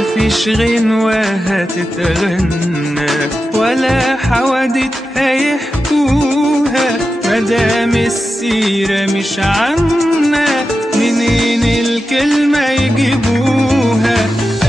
مش غنوة هتتغنى ولا حوادث هيحكوها. مدام السيرة مش عنا منين الكلمة يجيبوها؟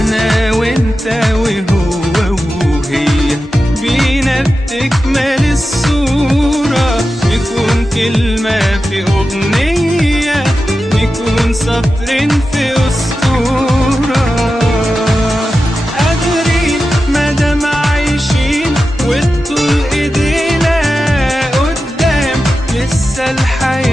أنا وأنت وهو وهي بينا بتكمل الصورة. نكون كلمة في أغنية نكون سطر في أسطورة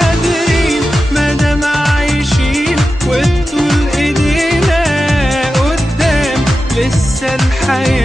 قادرين مادام عايشين والطول إيدينا قدام. لسه الحياة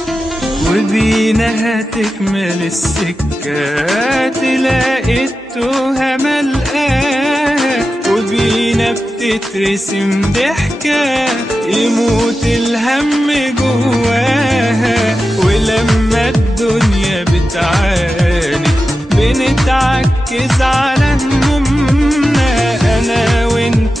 وبينا هتكمل السكة تلاقي التوهة ملقاها وبينا بتترسم ضحكة يموت الهم جواها. ولما الدنيا بتعاني بنتعكز على همومنا. أنا وأنت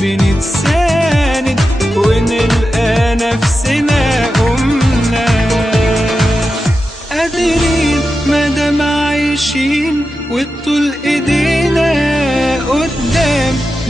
بنتساند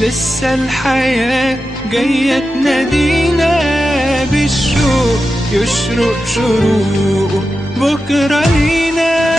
لسه الحياة جاية تنادينا بالشوق يشرق شروق بكرة لينا.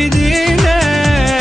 ايدينا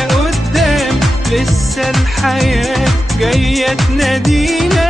قدام لسه الحياة جاية تنادينا.